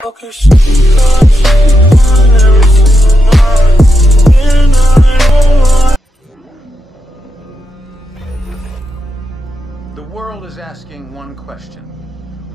The world is asking one question.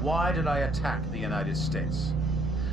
Why did I attack the United States?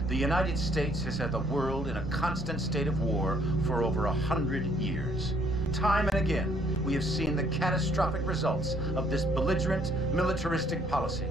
The United States has had the world in a constant state of war for over a hundred years. Time and again, we have seen the catastrophic results of this belligerent, militaristic policy.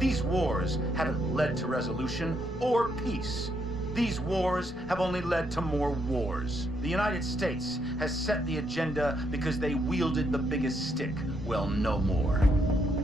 These wars haven't led to resolution or peace. These wars have only led to more wars. The United States has set the agenda because they wielded the biggest stick. Well, no more.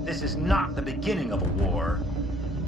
This is not the beginning of a war.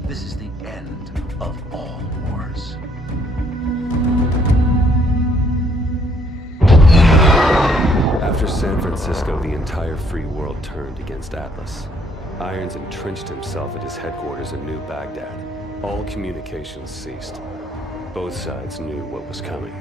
This is the end of all wars. After San Francisco, the entire free world turned against Atlas. Irons entrenched himself at his headquarters in New Baghdad. All communications ceased. Both sides knew what was coming.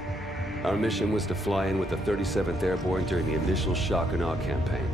Our mission was to fly in with the 37th Airborne during the initial shock and awe campaign.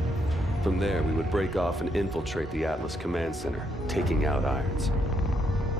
From there, we would break off and infiltrate the Atlas Command Center, taking out Irons.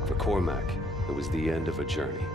For Cormac, it was the end of a journey.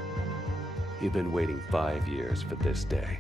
He'd been waiting five years for this day.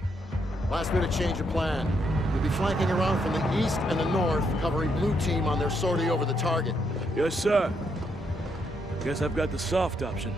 Last minute change of plan. We'll be flanking around from the east and the north, covering blue team on their sortie over the target. Yes, sir. Guess I've got the soft option.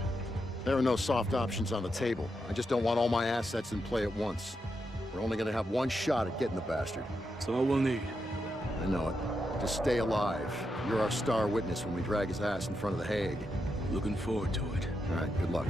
There are no soft options on the table. I just don't want all my assets in play at once. We're only gonna have one shot at getting the bastard. That's all we'll need. I know it. Just stay alive. You're our star witness when we drag his ass in front of the Hague. Looking forward to it. All right, good luck.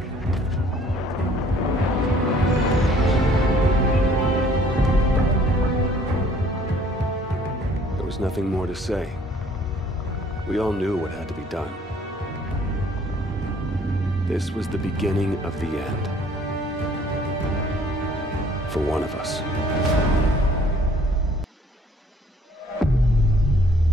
Was nothing more to say. We all knew what had to be done. This was the beginning of the end. For one of us.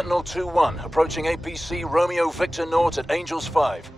Sentinel 2-1, approaching ACP Romeo Victor North at Angels 5.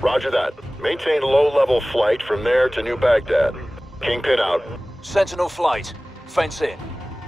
Roger that. Maintain low-level flight from there to New Baghdad. Kingpin out. Sentinel flight, fence in.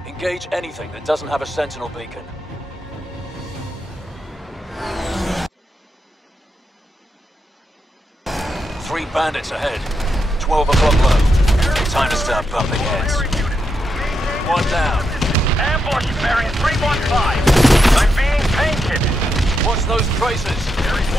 Engage anything that doesn't have a Sentinel beacon. Three bandits ahead. 12 o'clock low. Time to start bumping heads. One down. Ambush bearing 315. Painted. Watch those tracers.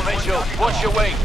Mitchell, watch your wings.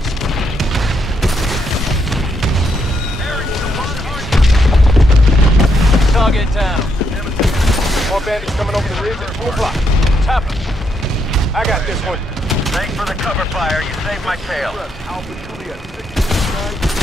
Target down. More bandits coming over the ridge at 2 o'clock. Tap him. I got this one. Thanks for the cover fire. You saved my tail.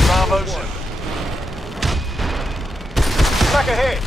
Bravo 2. Back ahead.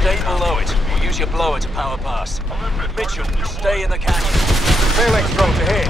Stay below it. We'll use your blower to power past. Mitchell, stay in the canyon. Phalanx drones ahead.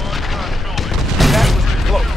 That was too close.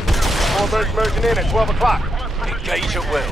More birds merging in at 12 o'clock. Engage at will.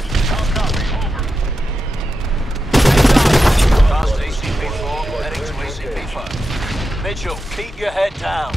Past ACP-4, heading to ACP-5. Mitchell, keep your head down.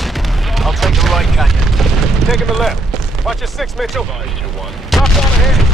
I'll take the right canyon. Taking the left. Watch your six, Mitchell. Drop on ahead.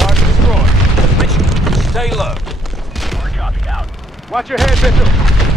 Target destroyed. Mitchell, stay low. Copy out. Watch your head, Mitchell.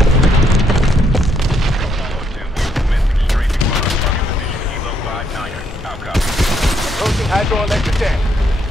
Dam.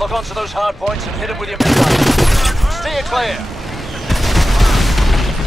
Lock onto those hard points and hit them with your missile. Steer clear.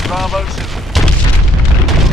Bravo 2.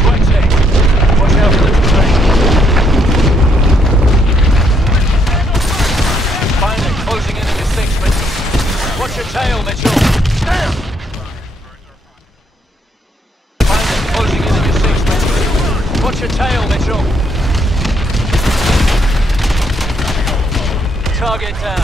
Right take. Watch out for the train. Finally, closing in your six, Mitchell. Watch your tail, Mitchell. Damn! Finally, closing in your six, Mitchell. Watch your tail, Mitchell. Target down.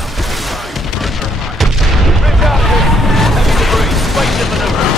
Heavy debris. Spaceship maneuver.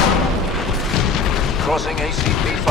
Crossing ACP-5.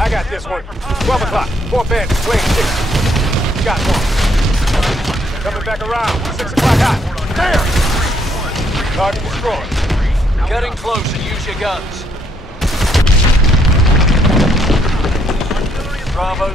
I got this one. 12 o'clock. Four bandits. Plane six. Got one. Coming back around. 6 o'clock hot. Damn! Target destroyed. Getting close and use your guns. Bravo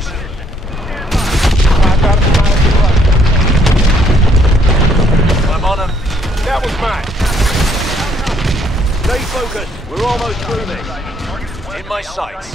almost through this. In my sights.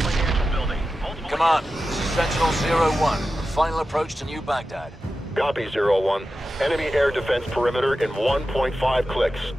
Command, this is Sentinel Zero One. Final approach to New Baghdad. Copy, Zero One. Enemy air defense perimeter in 1.5 clicks.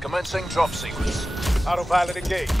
Commencing drop sequence. Autopilot engaged.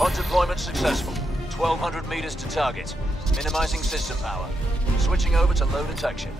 On deployment successful. 1,200 meters to target. Minimizing system power. Switching over to low detection.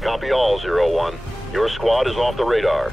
Copy all, Zero One. Your squad is off the radar.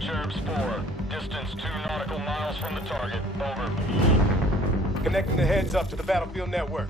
Magnetic at Cherub Spore. Distance 2 nautical miles from the target. Over. Connecting the heads up to the battlefield network.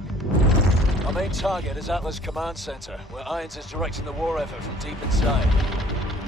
Our main target is Atlas Command Center, where Irons is directing the war effort from deep inside.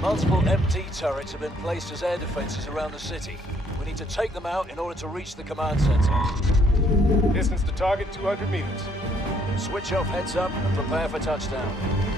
Multiple MD turrets have been placed as air defenses around the city. We need to take them out in order to reach the command center. Distance to target 200 meters. Switch off heads up and prepare for touchdown.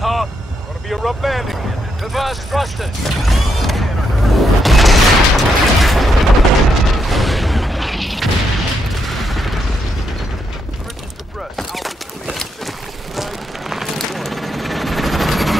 In. Gonna be a rough landing. Reverse thrusters.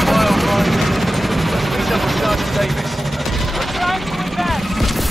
Wild ride. Meet up with Sergeant Davis. We're trying to advance.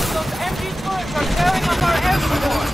Those MG turrets are tearing up our air support.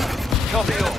Copy all.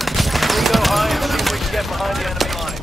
We go high and see if we can get behind the enemy line.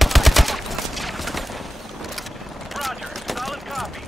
Roger. Solid copy.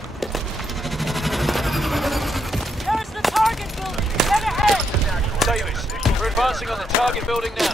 There's the target building. Head ahead. Davis, we're advancing on the target building now.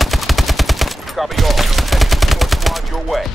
Copy all. Sending your squad your way.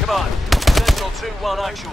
Come on. Sentinel 2-1 actual.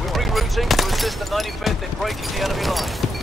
We're rerouting to assist the 95th in breaking the enemy line.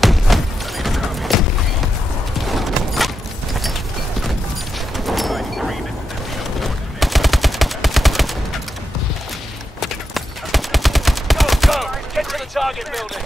Go, go! Get to the target building!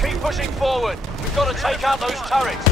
Keep pushing forward. We've got to take out those turrets.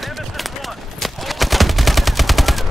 Nemesis 1. Hold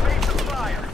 base of fire.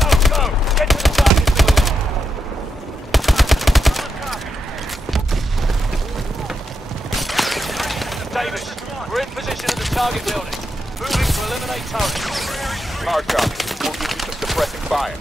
Go, go! Get to the target building! Solid copy. Davis, we're in position at the target building. Moving to eliminate turrets. Hard copy. We'll give you some suppressing fire.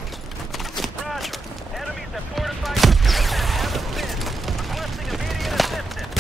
Roger. Enemies have fortified the position and have us pinned. Requesting immediate assistance.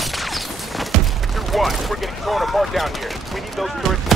2-1. We're getting torn apart down here. We need those turrets to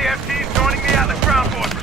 AFTs joining the ground forces.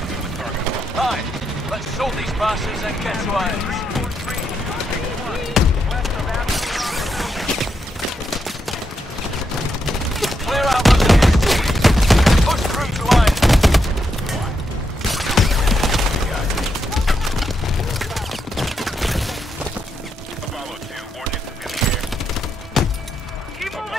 Aye. Let's sort these bastards and get to Irons. Clear out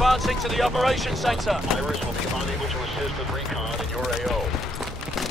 advancing to the operations center. Iris will be unable to assist with recon in your AO.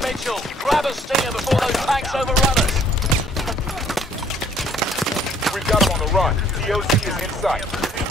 Mitchell, grab a stinger before those tanks overrun us. We've got him on the run. TOC is in sight.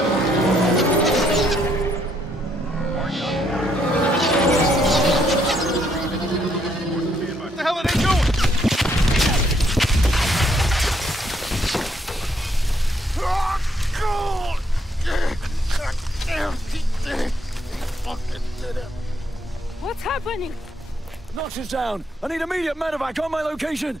Is down. I need immediate medevac on my location.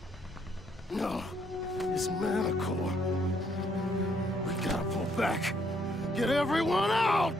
No, it's Manticore. We gotta pull back. Get everyone out!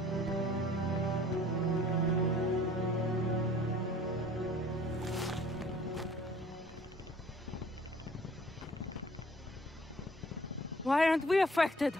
Why aren't we affected?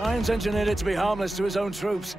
Irons engineered it to be harmless to his own troops.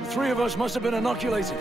The three of us must have been inoculated.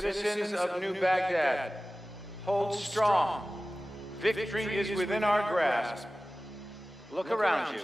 Citizens of New Baghdad, hold strong. Victory is within our grasp. Look around you,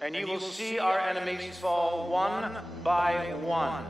and you will see our enemies fall one by one.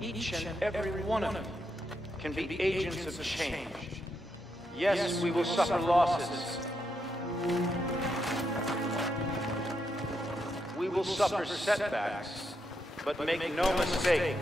Each and every one of you can be agents of change. Yes, we will suffer losses. We will suffer setbacks, but make no mistake,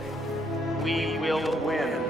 we will win.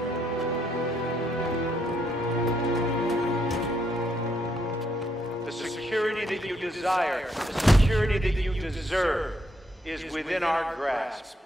The security that you desire, the security that you deserve, is within our grasp.